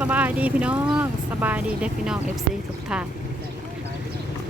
สบายดีพี่น้องสบายดีเด้อพี่น้อง FC ทุกท่าน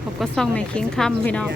ผมก็ส่องแม่คิงคำพี่น้อง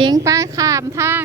ยิงไปข้ามทาง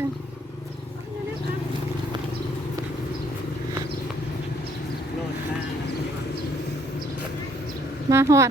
มาหอด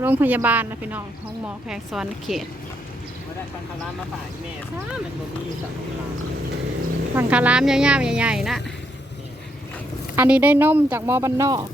โรงพยาบาลนะพี่น้องห้องหมอแขกสวรรค์เขตมาได้ฟังคำรามมาฝ่ายแม่ซ่ามันบ่มีสังครามฟังคารามยาวๆใหญ่ๆนะ อันนี้ได้นมจากมอบ้านนอก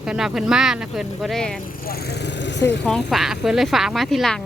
เพิ่นว่าเพิ่นมาแล้วเพิ่นบ่ได้อันซื้อของฝากเพิ่นเลยฝากมาทีหลัง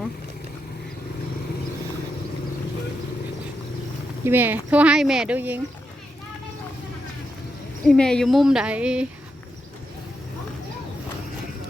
อีแม่โทรให้แม่ดูยิงอีแม่อยู่มุมใด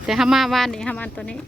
แต่ห้ามาบ้านนี้ห้ามาตัวนี้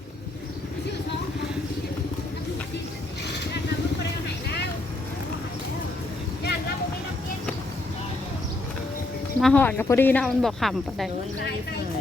มาหอดกับพอดีนะมันบอกคำปะไดไม่ได้ไหน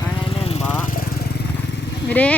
ไปให้แน่นบ่ไม่ได้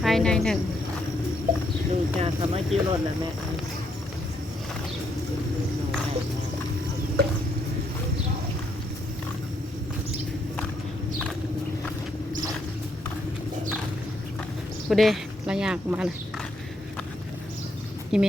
ภายในหนึ่งนี่จะทำให้กิ้วรถแล้วแม่ กูเดระยากออกมาเลยอีเม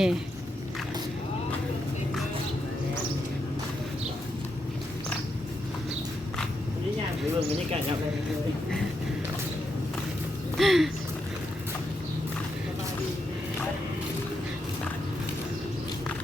นี่อย่างหรือว่าบรรยากาศครับ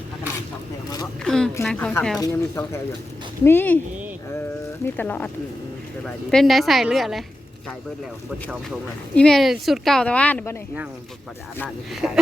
พักกันสองแถวมาบ่อืมนางของแถว ยังมีสองแถวอยู่มีนี่เออมีตลอดอืมอืมสบายดี เป็นได้ใส่เลือดเลย ใส่เบิดแล้วเบิดสองทงเลยอีเมสุดเก่าแต่ว่านบ่เนี่ยย่างบดอาบน้ำนี่คือถ่าย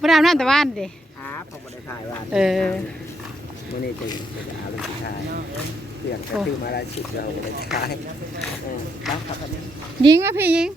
บ่ได้อาบน้ำแต่ว่านดิอาบผมบ่ได้ถ่ายว่าเออมื่อนี้จะจะอาบน้ำถ่ายเปลี่ยนก็คือมาลายชุดเราบ่ได้ถ่ายเออบ้าขับอันนี้ยิงว่าพี่ยิง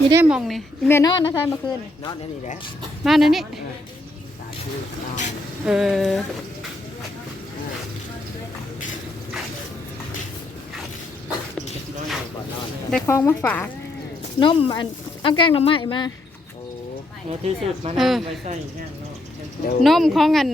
ยี่ได้มองนี่อีเมนอนนะใช่เมื่อคืนนี่นอนในนี่แหละมาในนี้ตาคือนอนเออ นอนอยู่ก่อนนอน ได้ของมาฝากนมอันเอาแกงหน่อไม้มาโอ้โอ้ที่สุดมาเอนั่องไว้ใส่แห้งเนาะเดี๋ยวนมของอัน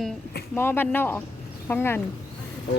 หมอบ้านนอกของอันโอ้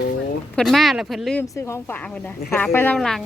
เพิ่นมาแล้วเพิ่นลืมซื้อของฝากเพิ่นน่ะฝากไปทำหลัง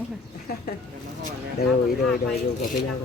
เดี๋ยวเดี๋ยวเดี๋ยวเดี๋ยวก็ไปยัง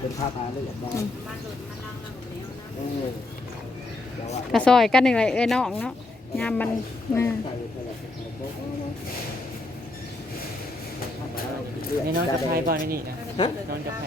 เป็นผ้าผ้าเลือดบ้างเออเดี๋ยวว่ากระซอยกันอีกเลยเอ้ยน้องเนาะยามมันน่ะใส่ไปแล้ว นี่นอนกับใครบ่ในนี่นะฮะนอนกับใคร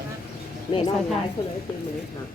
แม่นอนหลายคนเลยเต็มเลยครับ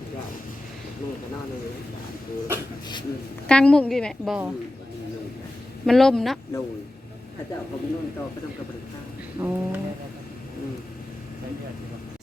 แม่ก็นอนเลยอืมกลางมุ้งดิแม่บ่อืมมันล่มเนาะโดนถ้าเจ้าเขาไม่นอนต่อก็ต้องกระเบิดข้าวอ๋ออืม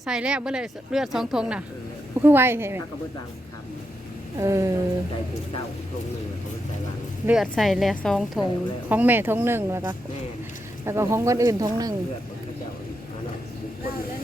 ใส่แล้วเบ่เลยเลือดสองทงน่ะเออบ่คือไวใช่ไหมถ้ากระเบิดบางคเออำใจผูกเจ้าตรงหนึ่งเขาใจวางเลือดใส่แล้วสองทงของแม่ทงหนึ่งแล้วก็แม่แล้วก็ของคนอื่นทงหนึ่ง เลือดของพระเจ้าเอาเนาะบุคคลเนี่ย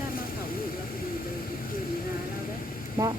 เนาะ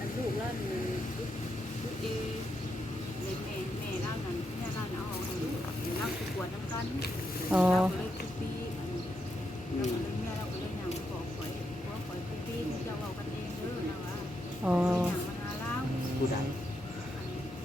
อันลูกแล้วนี่ลูกเอเลยแม่แม่เล่านั่นแม่เล่านั่นเอาออกให้ลูกเดี๋ยวเราไปกวดน้ำกันอ๋อเราก็เลยคุยปีอันนี้เราก็เลยแม่เราก็เลยหยังขอข่อยขอข่อยคุยปีนี่เจ้าเอากันเองเด้อเราว่าอ๋อเลยหยังมาหาเราผู้ใด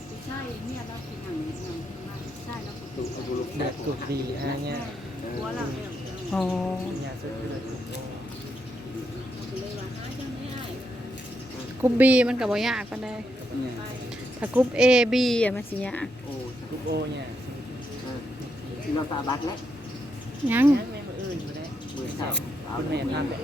ผู้ชายเมียเราคือหยังหยังมาผู้ชายเราคือถูกเอาบุรุษแบแม่บสุดดีฮะเนี่ยหัวเราเนี่ยอ๋อ อยาสุดเลย เราก็เลยว่าหาเจ้าแม่อ้าย กรุ๊ปบีมันก็บ่ยากปานใดถ้ากรุ๊ปเอบีอะมันสิยากโอ้ทุกโอเนี่ยมาฝาบัตรแล้วยังแม่มาอื่นอยู่ได้มือเช้าเอาคุณแม่แม่ทำทำแบแบบบ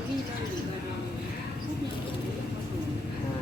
อ่า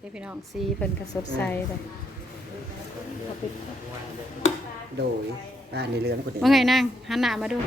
นี่พี่น้องสีเพิ่นก็สดใสเลยเอาปิดโดยบ้านในเรือนคนเดียวว่าไงนางหันหน้ามาดู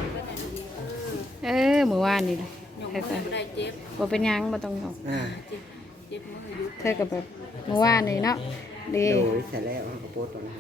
เออเมื่อวานนี่เลย ยกเธมืออก็บ่ได้เจ็บบ่เป็นหยังบ่ต้องยกอ่าเจ็บเจ็บมืออยู่เธอก็แบบเมื่อวานนี่เนาะดีโดยเสร็จแล้วเขาโพสต์ตรงนั้น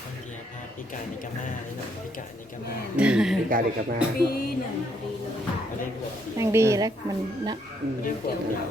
คนเดียวพาพิการในกามาเลยเนาะพิการในกามาอืมมีการเด็กกลับมาปีหนึ่งพอดีเลยก็ได้บวชยังดีแล้วมันเนาะอืมเกี่ยวกับ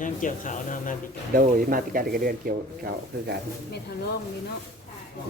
ย่างเกี่ยวขาวนะมาพิการโดยมาปีการเด็กเดือนเกี่ยวเก่าคือกัน เมทาลองนี่เนาะ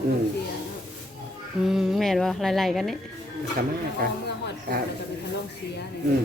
อืม เสียเนาะอืมแม่นว่าไล่ๆกันนี่ อกะมาพกะอเมื่อหอดปุ๊บแล้วก็ไปทะลงเสียเลยอืม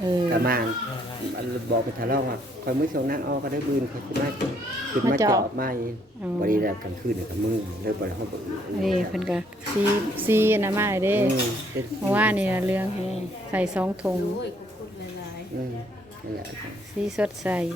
เออกะมาอันบอกไปทะเลาะว่าคอยมื้อส่งนั่งออกก็ได้บืนเขาขึ้นมาขึ้นมาเจาะมาอีกบ่ได้แล้วกันคืนกับมือเลยบ่ได้เฮาบ่นี่เพิ่นก็ซีซีอันนั้นมาเลยเด้อืมเป็น เพราะว่านี่นะเรื่องแห้งใส่สองถุงโอ้ยคุกๆหลายอืมนั่นแหละสีสดใสๆ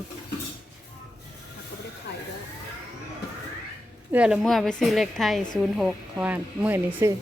เขาก็ไม่ได้ไข่ด้วยเอื้อละเมื่อไปซื้อเลขไทย06เขาว่ามื้อนี้ซื้อ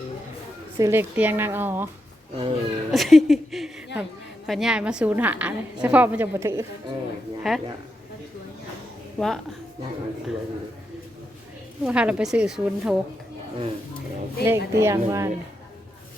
ซื้อซื้อเลขเตียงนางอ๋อเออปัญญายมาศูนย์หาเลยเฉพาะมันจะบ่ถือ เออฮะยากว่ายากมันสวยอยู่ว่าเราไปซื้อศูนย์หกเออเลขเตียงว่า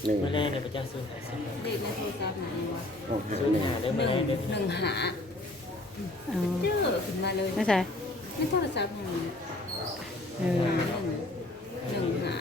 หนึ่งเมื่อแรกเนี่ยพระเจ้าซื้อหาซื้อเด็กในโทรศัพท์ไหนวะออกหาซื้อหนึ่งหาได้หมานึ่งได้เดือนหนึ่งหาอ๋อเจอขึ้นมาเลยไม่ใช่ไม่โทรศัพท์หนึ่งเออ หาหนึ่งหนึ่งหา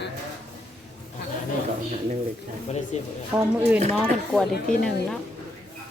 หา แล้ ได้ วก็หาหนึ่งเลยค่ะ ไม่ได้ซื้อหมดเลยพอมืออื่นหมอเพิ่นกวดอีกที่หนึ่งเนาะ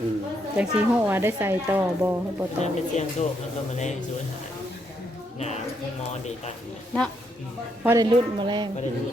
อืมจังสีหัวาได้ใส่ต่อบ่บ่ตต่ออนเป็นเสียงโตมันก็มาแรงซื้อหาหนาคุณมอเดตันเนาะพอได้รุ่นมาแรงไม่ได้รู้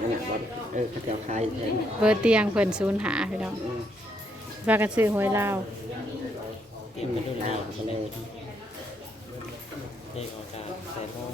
นั่นแหละว่าเออเขาจะเอาขายแทนเบอร์เตียงเพิ่นศูนย์หาพี่น้องอืมว่ากันซื้อหวยลาวเตรีอืยมมกระดูกอ่าดาวก็เลยเด็กออกจากใส่โม่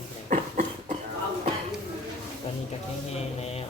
ตอนนี้ก็แห้งๆแล้ว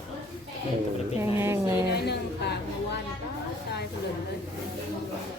เด็กก็ไม่ได้เป็นแห้งๆเลมียน้อยหนึ่งค่ะเมื่อวานก็ตายเพลินเลย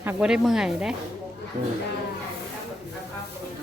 หักบ่ได้เมื่อยได้อืม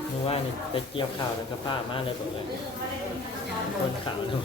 เมื่อวานนี่ไปเกี่ยวข่าวแล้วก็ป้ามากเลยบอกเลยคนข่าวเนาะ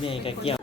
เมย์ก็เกี่ยว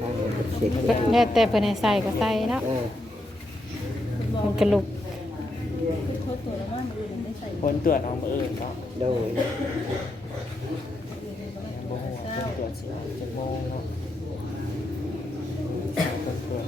ทางเด็กแล้วแต่เพิ่นให้ใส่ก็ใส่เนาะเออมันกระลุก ผลตรวจออกมาเอื่นเนาะโดยโมโหผลตรวจสิออกจะโมงเนาะผลตรวจ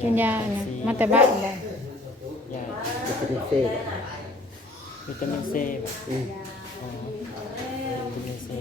กินยาอันนั้นมาแต่บ้านบ่ยาวิตามินซีวิตามินซีแบบ อืม อ๋อวิตามินซี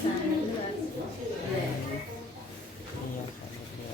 ใช่ นี่ยาขับรถเรือ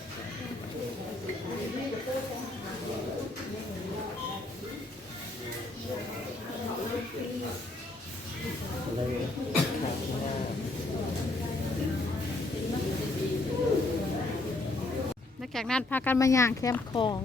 เลยขาดที่หน้าหลังจากนั้นพากันมาย่างแคมป์ของ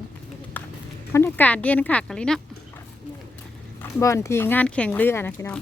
บรรยากาศเย็นคักกันเลยเนาะบ่อนที่งานแข่งเรือนะพี่น้อง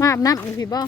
มาอาบน้ำอยู่พี่บ่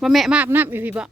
ว่าแม่มาอาบน้ำอยู่พี่บ่ยะ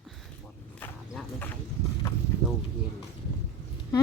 ไม่ใช่โลกเย็นฮะ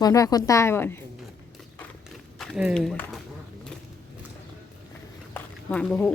บอนว่าคนตายบ่เนี่ยเออหวานบ่ฮู้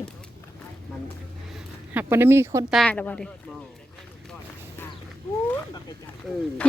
หักมันได้มีคนตายแล้วบ่ดิ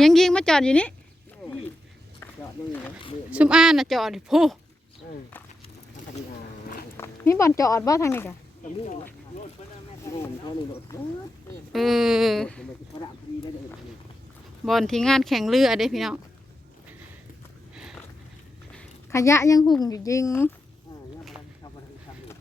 ยิงยิงมาจอดอยู่นี่ซุมอ้านนะจอดอยู่โพเออทำดีอ่ามีบอนจอดบ่ทางนี้กะตรงนี้รถโอ้เออมันจะพระรามพอลที่งานแข่งเรือเด้พี่น้อง ขยะยังหุ่งอยู่ยิงอ่าเนี่ยมันทำมันทำอยู่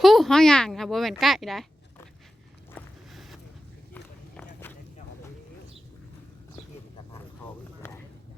ผู้เฮาย่างอะบ่แม่นใกล้ได้ที่สะพานคลอง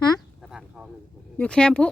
ฮะสะพานคลองหนึ่งอยู่แคมป์ผู้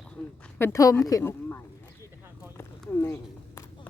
เพิ่นทมขึ้นผมใหม่นี่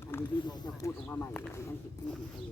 อันนี้ที่จะพูดออกมาใหม่มันสิพูดอีกที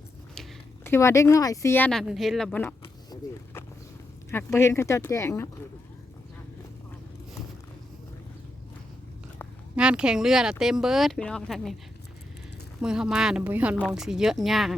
ที่ว่าเด็กน้อยเสียนั่นเห็นแล้วบ่เนาะแล้วดิ หักบ่เห็นเขาเจอแจ้งเนาะงานแข่งเรือน่ะเต็มเบิดพี่น้องทางนี้นะมือเข้ามาน่ะบ่มีฮอนมองสิเยอะย่าง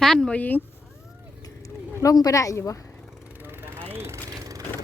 สั้นบ่ยิง ลงไปได้อยู่บ่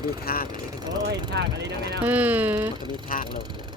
มีทางโอ้ยทางอะไรได้ไหมเนาะเออมันมีทางลงทันใดเลย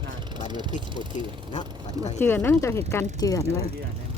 เราอะไรเป็นทางบันนี้พี่สปุจืดเนาะบันบ่นี้เจือนนะเจ้าเหตุการณ์เจือนเลยเดือนเนี่ย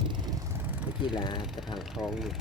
เมื่อกี้ลาสะพานคลองอยู่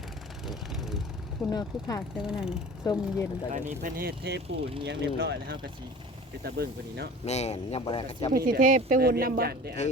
คุณเนื้อคู่ขาดใช่ไหมนั่นส้มเย็นตอนนี้เพิ่นเฮ็ดเทปูนยังเรียบร้อยแล้วครับกะสิเป็นตาเบิ่งคนนี้เนาะแม่นยังบ่ได้เขาเจ้าพิธีเทพไปวุ่นนำบ่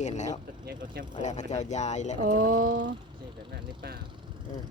เห็นแล้วเนี่ยก็แคมป์แล้วเขาเจ้ายายแล้วโอ้ใช่แบบนั้นหรือเปล่าเออ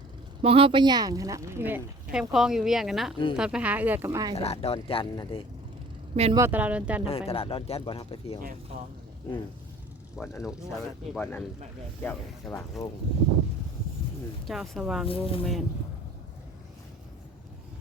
มองเฮาไปย่างหั่นนะนี่แหละแคมคลองอยู่เวียงกันเนาะอืม ตอนไปหาเอื้อกับอ้ายตลาดดอนจันทร์นะดิ แม่นบ่ตลาดดอนจันทร์เอทำอไปตลาดดอนจันทร์บ่ทำไปเที่ยวแคมป์คลองนั่นแหละอืมบ่อนอนุสาวรีย์บ่อนอันเจ้าสว่างโรงอืมเจ้าสว่างวงแม่น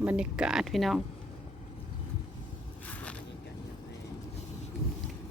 บรรยากาศพี่น้อง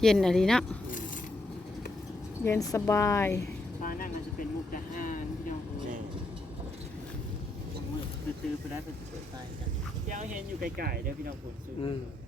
เย็นอะดีเนาะเย็นสบาย ฟ้านั่นมันจะเป็นมุกดาหารพี่น้องแน่มือคือตื้อไปแล้วเป็นเปิดไฟกันเดี๋ยวเห็นอยู่ไกลๆเด้อพี่น้องคุณสูอืมมันนั่น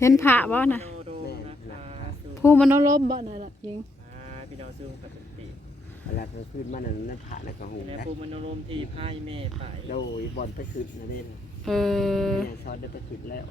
เห็นพระบ่น่ะโนโดนะคะสูผู้มโนรมบ่นั่นล่ะยิงอ่าพี่น้องซึ่งปกติเวลากลางคืนมันนั่นนั่นพระน่ะก็หูในนะภูมิมโนรมที่พ่ายแม่ไปโดยบ่อนไปขึ้นนะเด้นะเออแม่ซ้อนได้ไปขึ้นแล้ว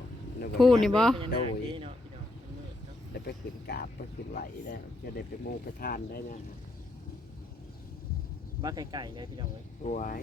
ผู้นี่บ่ โดยเนาะพี่น้องมันมืดเนาะได้ไปขึ้นกราบไปขึ้นไหวแล้วจะได้ไปโมไปทานได้นะบ้าไก่ๆเลยพี่น้องเว้ยสวย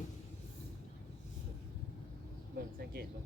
เบิ่งสังเกตเบิ่ง